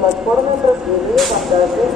Платформи прослідує вантажний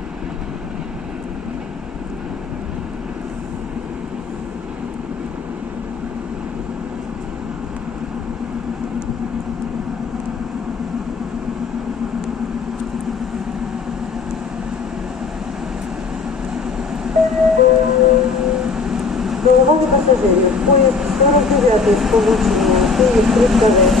До пасажирів, поїзд 49 з полученням Київ Трускавець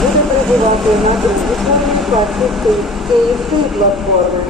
буде прибувати на другій платформі Київської платформи.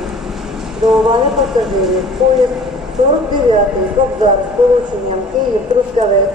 До уваги пасажирів, поїзд 49 Кобзар з полученням Київ Трускавець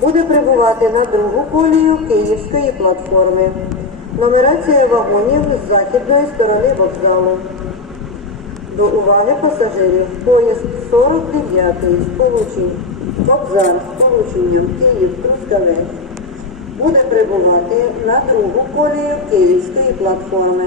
буде прибувати на другу колію Київської платформи. Нумерація вагонів з західної сторони вокзалу. До уваги пасажирів. Поїзд 49 сполучень получень з полученням Київ Трускавець буде прибувати на другу колію Київської платформи.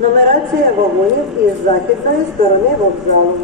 Нумерація вагонів із західної сторони вокзалу.